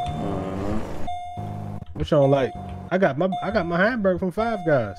Uh, What y'all like? I got my I got my hamburger from Five Guys.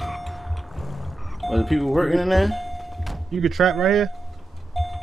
are the people working in there? You could trap right here.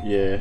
Yeah.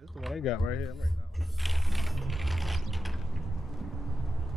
This they got right here. I'm right now.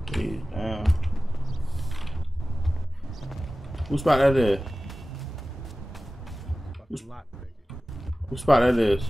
Please, damn. Who spot that is? About to lock pick it. Who spot that is?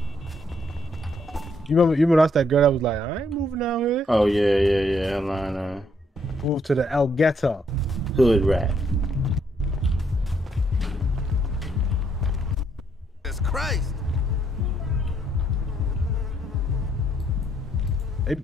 You remember? You remember that's that girl that was like, I ain't moving down here. Oh yeah, yeah, yeah. Line uh, Move to the El Ghetto. hood rat. Jesus Christ. They,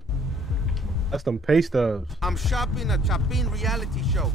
that's them pay stubs. I'm shopping a Chapin reality show.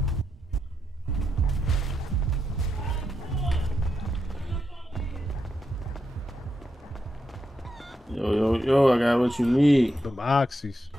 Yo, yo, yo! I got what you need. Them oxys.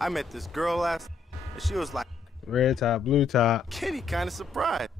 I met this girl last and she was like, Red top, blue top. Kitty kind of surprised.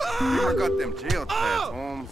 Ah, I got them jail tats, Holmes.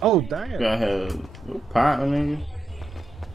Oh damn. Got have your partner, nigga.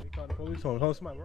They called the police on. Hold somebody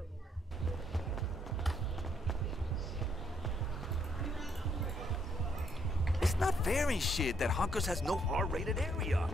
It's not fair and shit that Honkers has no R-rated area.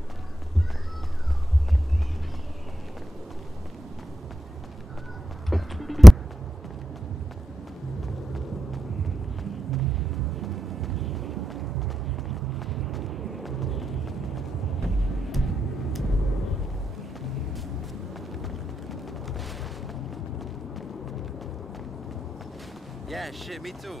Yeah, shit, me too.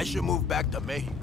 I should move back to Mexico.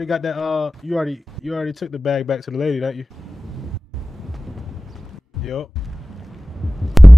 Already got that? Uh, you already you already took the bag back to the lady, don't you? Yo.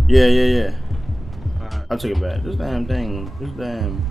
Yeah, yeah, yeah. Alright. I took it back. This damn thing. This damn.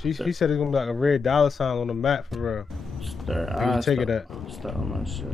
She she said it's gonna be like a red dollar sign on the map for real. Stir. You take it at? Start on my shit.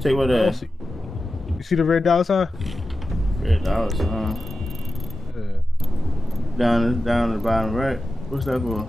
Take what I see- You see the red dollar sign? Red dollar sign. Yeah. Down, down the bottom right. What's that for?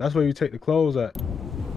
That's where you take the clothes at.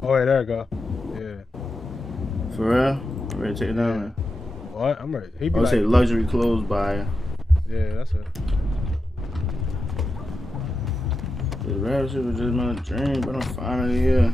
Oh yeah, there we go. Yeah. For real? Ready to take it down there. What? I'm ready. He I be would like, say luxury clothes buyer. yeah, that's it. The rap shit was just my dream, but I'm finally here.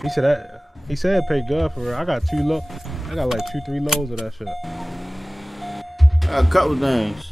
He said that. He said it paid good for real. I got two low. I got like two, three loads of that shit. I got a couple things.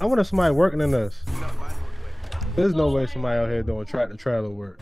I wonder if somebody working in this. There's no way somebody out here doing tractor trailer work.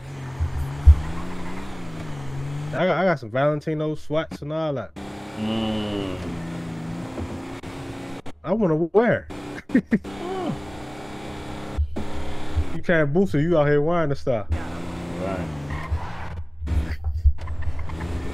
I got, I got some Valentino sweats and all that. Mm. I want to wear. you can't boost it. You out here wearing the stuff. Right.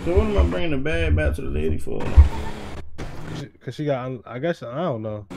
So what am I bringing the bag back to the lady for? Cause she, Cause she got, I guess, I don't know.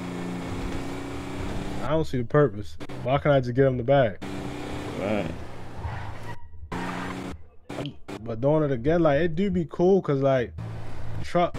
I don't see the purpose. Why can't I just get him the bag? Right. But doing it again, like it do be cool, cause like truck,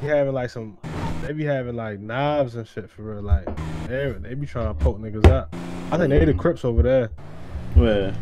be having like some, they be having like knives and shit for real. Like they they be trying to poke niggas out. I think they the Crips over there. Where?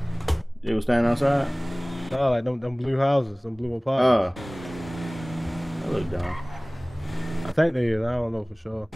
They was standing outside? No, like them, them blue houses, them blue apartments. Oh. I look down. I think they is. I don't know for sure.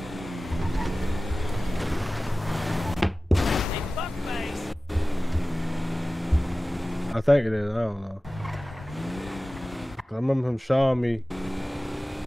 I think it is. I don't know. I remember him showing me,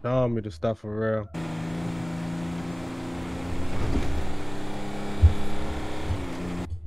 showing me the stuff for real.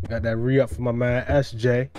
Got that re up for my man SJ.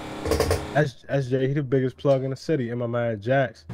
S- SJ, he the biggest plug in the city. And my man Jax.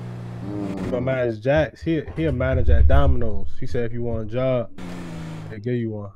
My man is Jax. He he a manager at Domino's. He said if you want a job, they give you one.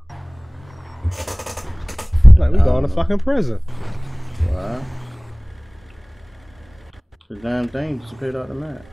Like we going to fucking prison. Wow. The damn thing just paid out the mat.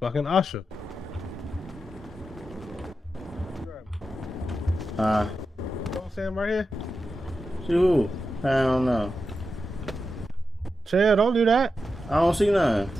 Fucking Usher. Uh, Don't what I'm right here? see who? I don't know. Chill, don't do that. I don't see nothing.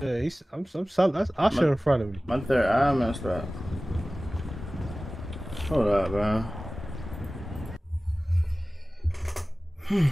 Yeah, he's I'm I'm solid. That's Usher My- in front of me. My third eye messed up. Hold up, bro. Hmm.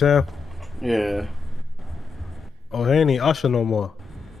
Sam? Yeah. Oh, he ain't even Usher no more.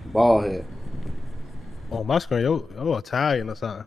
Ball head. Oh, my screen, yo, yo, Italian or something.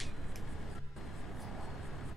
I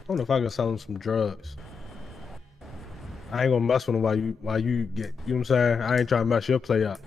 wonder if I can sell him some drugs. I ain't gonna mess with him while you while you get you know what I'm saying? I ain't trying to mess your play up.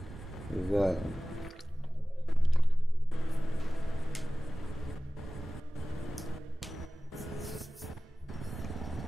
Exactly.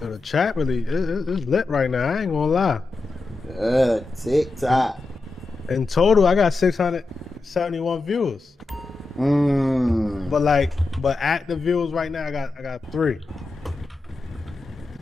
Yo, The chat really it, it- it's lit right now. I ain't gonna lie. Yeah, TikTok. In total, I got 671 views. Mmm. But like, but active viewers right now, I got I got three.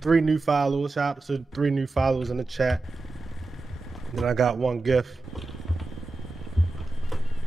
Three new followers. Shout out to three new followers in the chat. Then I got one gift.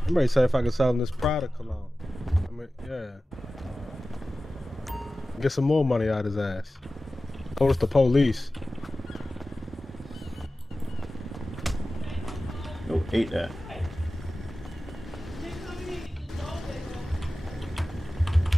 I'm ready to say if I can sell him this product cologne. I mean, yeah. Get some more money out of his ass. Us the police. Yo, ate that.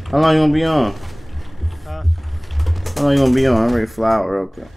How long you gonna be on? Huh? How long you gonna be on? I'm ready to fly out real quick.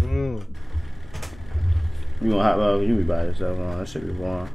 Mm. You gonna hop love? You be by yourself on? That should be boring.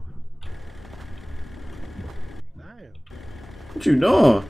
Damn. What you doing?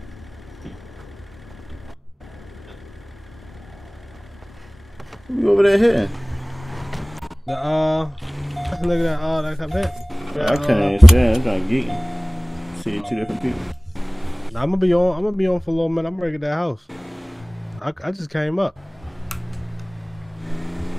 You over there hitting? The uh, look at that. Uh, that come hit. I can't even stand. It's not geeking. See two different people. Nah, I'm gonna be on. I'm gonna be on for a little minute. I'm ready to get that house. I, I just came up.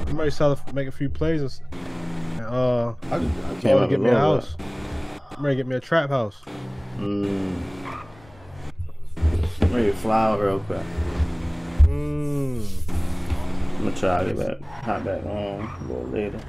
I'm ready to sell, make a few plays. And, uh, I, just, I came up get me a house. I'm ready to get me a trap house. Mm. I'm ready to fly out real quick. Mm. I'm gonna try to get back, hop back on a little later.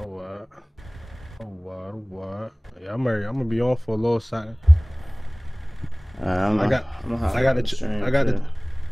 Oh what? Oh what? Oh what? Yeah, I'm ready. I'm gonna be on for a little second. I'm I got, I'm I got the, the ch- I got the.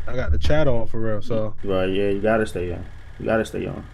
I got the chat on for real. So Right, yeah, you gotta stay on. You gotta stay on.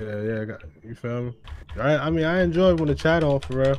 yeah, yeah, I got, you feel me? I, I mean, I enjoy when the chat on for real.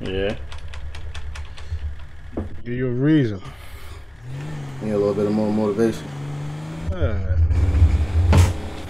Yeah. Give you a reason. Need a little bit of more motivation. Yeah.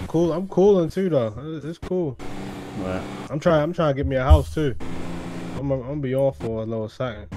Cool. I'm cooling too though. It's- It's cool. Right. I'm trying. I'm trying to get me a house too. I'm. I'm gonna be on for a little second.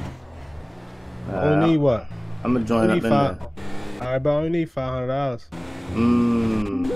I only uh, need what? I'm gonna join I up need in five. there. All right, but I only need five hundred dollars. Mmm.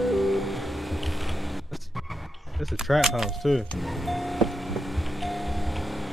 It's a trap house too.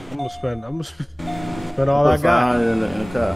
I'm gonna spend. I'm gonna sp- spend all I put got. 500 in the, in the car.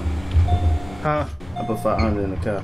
Huh? I put 500 in the car.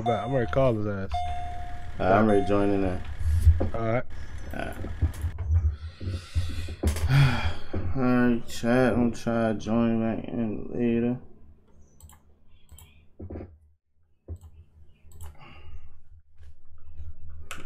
All right, bet. I'm ready to call his ass. I'm ready to join in there. All right. Alright, chat. I'm try to join back in later.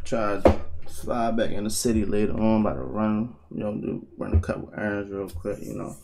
Try to slide back in the city later on. About to run, you know, do run a couple errands real quick. You know,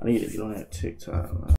I need to get on that TikTok. Man.